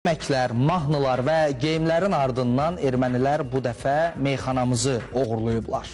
Yeməklər, mahnılar və geyimlərin ardından ermənilər bu dəfə meyxanamızı oğurlayıblar.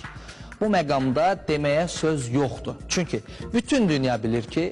Bu məqamda deməyə söz yoxdur. Çünki bütün dünya bilir ki,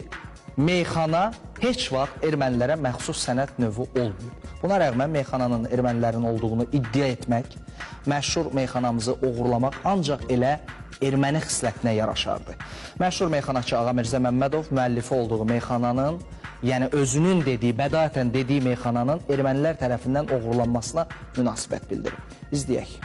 meyxana heç vaxt ermənilərə məxsus sənət növü olmayıb. Buna rəğmən meyxananın ermənilərin olduğunu iddia etmək, məşhur meyxanamızı oğurlamaq ancaq elə erməni xislətinə yaraşardı. Məşhur meyxanaçı Ağa Mirzə Məmmədov müəllifi olduğu meyxananın yəni özünün dediyi, bədatən dediyi meyxananın ermənilər tərəfindən oğurlanmasına münasibət bildirib. İzləyək.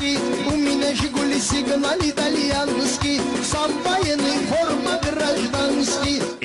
Bu minəşi guli siqnal italyanski, sambayını forma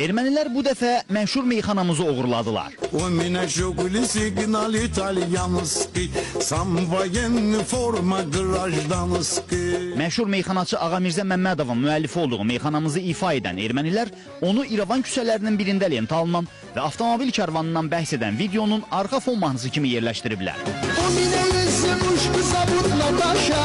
Ermənilər bu dəfə məşhur meyxanamızı oğurladılar. O minə şoqli siqnal italyanski, samvayen forma qrajdanski. Məşhur meyxanaçı Ağa Mirzə Məmmədovun müəllifi olduğu meyxanamızı ifa edən ermənilər onu İrəvan küçələrinin birində lentalınan və avtomobil kərvanından bəhs edən videonun arxa fon mahnısı kimi yerləşdiriblər. O minə yesim uşqı zabutla daşa,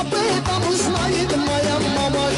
apı damızla idma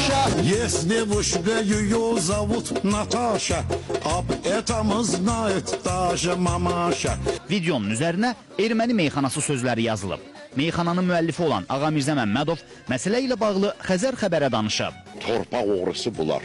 моя мамаша. Есть девушка, ее зовут Наташа, об этом знает даже мамаша. Videonun üzərinə erməni meyxanası sözləri yazılıb. Meyxananın müəllifi olan Ağa Mirzə Məmmədov məsələ ilə bağlı Xəzər xəbərə danışıb. torpaq oğrusu bunlar,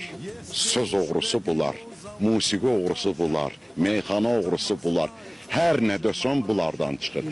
söz oğrusu bunlar, musiqi oğrusu bunlar, meyxana oğrusu bunlar. Hər nə desən bunlardan çıxır.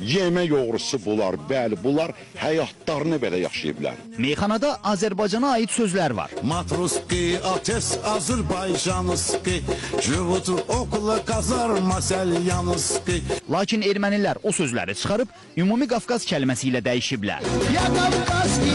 Yemək oğrusu bunlar, bəli, bunlar həyatlarını belə yaşayıblar. Meyxanada Azərbaycana aid sözlər var. Matruski, ates, Azərbaycanski, jivutu okla qazarma səlyanski. Lakin ermənilər o sözləri çıxarıb, ümumi Qafqaz kəlməsi ilə dəyişiblər. Ya Qafqaz ki,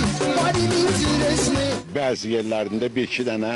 Bəzi yerlərində bir-iki dənə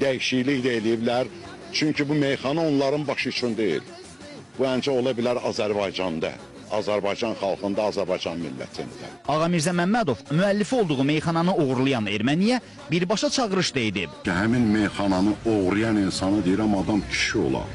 dəyişiklik də eləyiblər. Çünki bu meyxana onların başı üçün deyil. Bu əncə ola bilər Azərbaycanda, Azərbaycan xalqında, Azərbaycan millətində. Ağa Mirzə Məmmədov müəllifi olduğu meyxananı uğurlayan erməniyə birbaşa çağırış da edib. həmin meyxananı oğrayan insanı deyirəm adam kişi olar.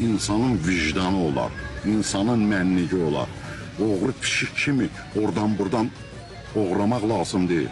İnsanın vicdanı olar, insanın mənliyi olar. Oğru pişik kimi oradan buradan oğramaq lazım deyil.